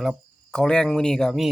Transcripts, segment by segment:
ำหรับข้าแรงมื้อนี้ก็มี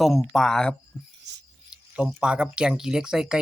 ต้มปลาครับต้มปลากับแกงขี้เล็กใส่ไก่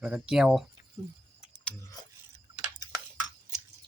แล้วก็แก้ว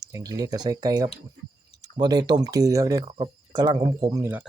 แกงขี้เล็กกับใส่ไก่ครับบ่ได้ต้มจืดครับเรับกำลังขมๆนี่แหละ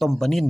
ต้มปลานิ่น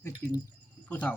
ไปกินผู้เฒ่า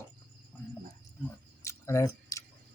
อะไร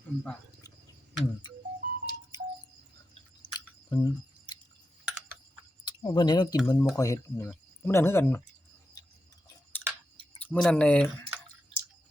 เป็นป่าอืมมันวันนี้เรากินมันบ่ค่อยเฮ็ดนี่ล่ะมื้อนั้นคือกันมื้อนั้นใน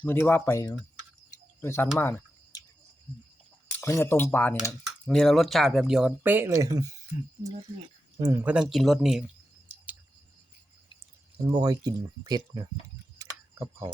มื้อที่ว่าไปโดยสันมาน่ะเพิ่นจะต้มปลานี่ล่ะนี่ละรสชาติแบบเดียวกันเป๊ะเลยรถเนี่ยอืมเพิ่นต้องกินรสนี้มันบ่ค่อยกินเผ็ดนะกับเขา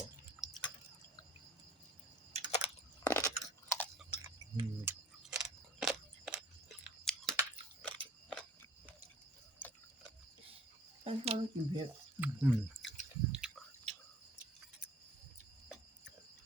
ต้องเข้าไปกินเผ็ดอืม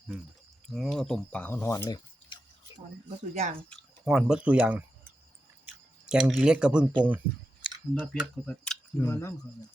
อืมโอ้ต้มปลาฮ้อนๆเลยตอนบะสุอย่างฮ้อนเบิดตัวอย่าง แกงขี้เหล็กกับพึ่งปรุงมันได้เพียกเขาไปอืมว่าน้ำเขาเนี่ย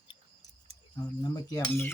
เอาน้ำมาแก้มเลย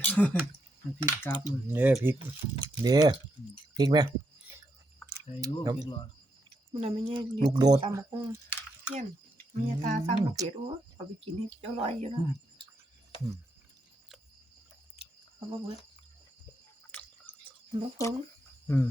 น้ำพริกกราบเลยเด้พริกเด้พริกไหมใส่รู้ครับพริกหรอมันน่ะไม่ใช่ลูกโดด ตำบักหุ่งเยี่ยนมีตาซ้ำบักเผ็ดโอ้เอาไปกินให้เจ้าร้อยอยู่นะอืม เขาบอกว่าบักหุ่งอืม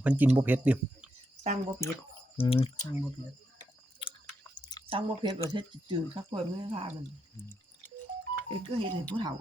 เพิ่นกินบ่เผ็ดดิสร้างบ่เผ็ดอืมช่างหมดเลยสร้างบ่เผ็ดประเทศจืดๆครับคนไม่ได้ทานมันเอ็ก็เห็นเห็นผู้เฒ่า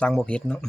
สั่งบ่เผ็ดเนาะ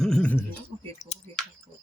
บ่เผ็ดบ่เผ็ดครับคน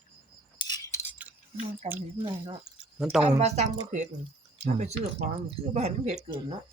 มันกันเห็นไหมเนาะ มันต้องเอามาสร้างบ่เผ็ดอืมถ้าไปซื้อของซื้อไปให้มันเผ็ดเกินเนาะ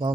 บ่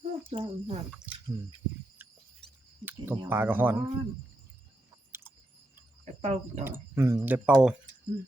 โอ้ยร้อนมากอืม ต้มปลาก็ฮ้อนไอ้เป่ากินเอา อืมได้เป่าอืม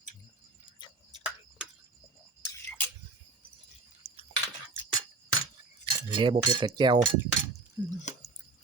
เด้บ่เผ็ดแต่แจ่ว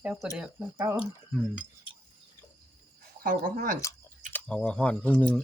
แก้วกระเดียกแล้วเก้าอืมเขาก็ห้อนเอาก็ฮ้อนเพิ่งนึง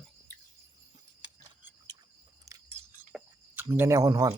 มีแต่แนวฮ้อน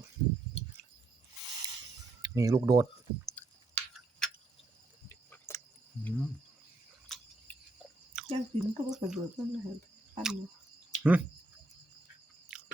ๆนี่ลูกโดดอืมย่างกินก็บ่เป็นเบิดเพิ่นเลยปั้นอยู่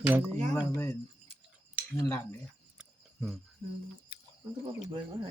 ยังยิงว่าเว้นเงินล้านเนี่ยอืม อืมมันก็บ่เป็นเบิดว่าไง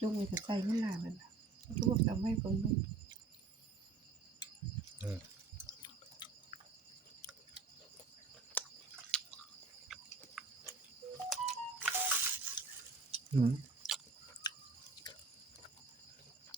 จงไว้แต่ใส่เงินล้านนั่นน่ะ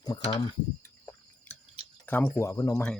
มันก็บ่จำไว้เพิ่นเนาะอืมมะขามขามขัวเพิ่นเอามาให้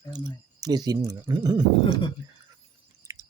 เอาไหมได้สิน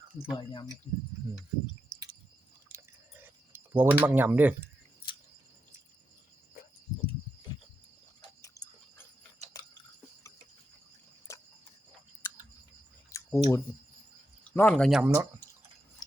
คือปล่อยยำผัวเพิ่นมักยำเด้กูนอนกับยำเนาะ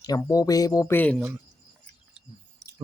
ยำโปเปโปเปเนาะ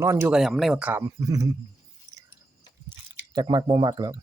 นอนอยู่กับยำในมะขาม จักมักบ่มักแล้ว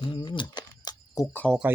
อืมกุกเขาไก่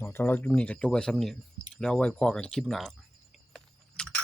อ๋อสำหรับคลิปนี้ก็จบไว้ซ้ำนี้แล้วไว้พอกันคลิปหน้า